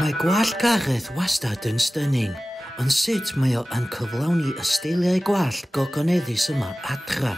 Mae gwall gareth wastad yn stunning, ond sut mae o yn cyflawni y stiliau gwall gogoneddus yma adra?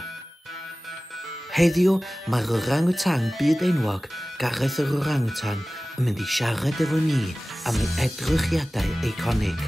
Heddiw, mae'r orangutan byd enwog, Gareth yr orangutan, yn mynd i siarad efo ni am ei edrychiadau eiconig.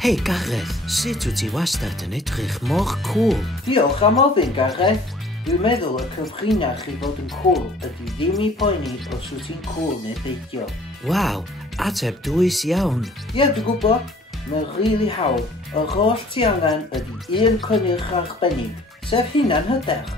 Hei Gareth, sut wyt ti wastad yn edrych mor cwl? Cool? Diolch am ofyn, Gareth. Dwi'n meddwl y cyfrinach i fod yn cwl ydy ddim i poeni os wyt ti'n cwl neu beidio. Waw, ateb dwys iawn. Ie, yeah, dwi'n gwybod. Mae'n rili really hawdd. Y holl ti angen ydy un cynnyrch arbennig, sef hunan hydach,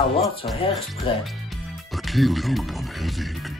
a lot o hairspray. Y ceiliog bonheddig.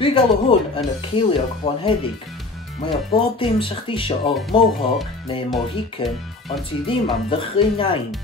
Dwi galw hwn yn y ceiliog bonheddig. Mae o bob dim sy'ch disio o'r mohawk neu mohican, ond ti ddim am ddychryn nain.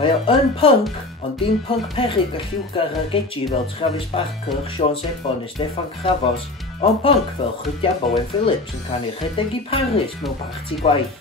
Mae o yn punk, ond dim punk peryg a lliwgar ag edgy fel Travis Barker, Sean Sebon neu Stefan Crafos, ond punk fel chrydia Bowen Phillips yn canu rhedeg i Paris mewn parti gwaith.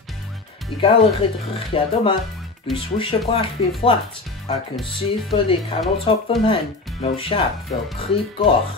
I gael yr edrychiad yma, dwi swisio gwall fi'n fflat ac yn syth fyny canol top fy mhen mewn siap fel cryb goch.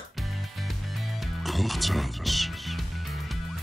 Cylchtas.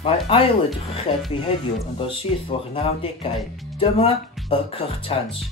Mae ail edrychiad fi heddiw yn dod syth o'r 90au. Dyma y cyrtans.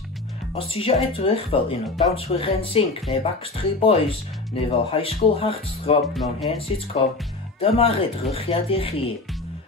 Os ti eisiau edrych fel un o bouncwyr hen sync neu Backstreet Boys, neu fel High School Heartthrob mewn hen sitcom, dyma'r edrychiad i chi.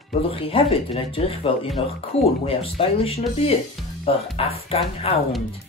Byddwch chi hefyd yn edrych fel un o'r cwn mwyaf stylish yn y byd, yr Afghan Hound.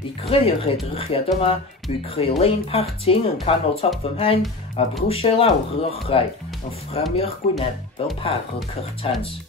I greu'r edrychiad yma, dwi creu lein parting yn canol top fy mhen a brwsio lawr yr ochrau yn fframio'ch gwyneb fel par o cyrtans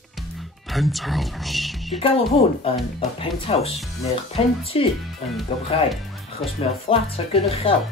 penthouse. Di gael hwn yn y penthouse, neu'r pentu yn Gymraeg, achos mae o fflat ag yn uchel.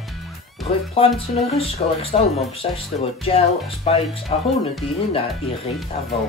Roedd plant yn yr ysgol ac stal mewn obsessed efo gel, a spikes, a hwn ydy hynna i i'r eidafol.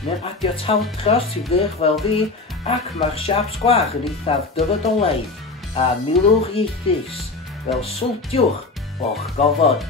Mae'n adio taldros i ddych fel fi, ac mae'r siap sgwar yn eithaf dyfodolaidd a milwr ieithus fel swltiwch o'ch gofod.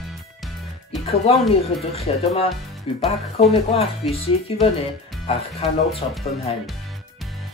I cyflawni'r hydrychiad yma, dwi bag cwm y gwallt fi syth i fyny a'ch canol top fy mhen.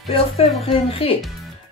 Be oedd ffefwch hyn chi?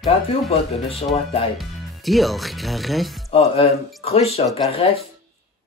Gad fi wybod yn y sylwadau. Diolch, Gareth. O, um, croeso, Gareth.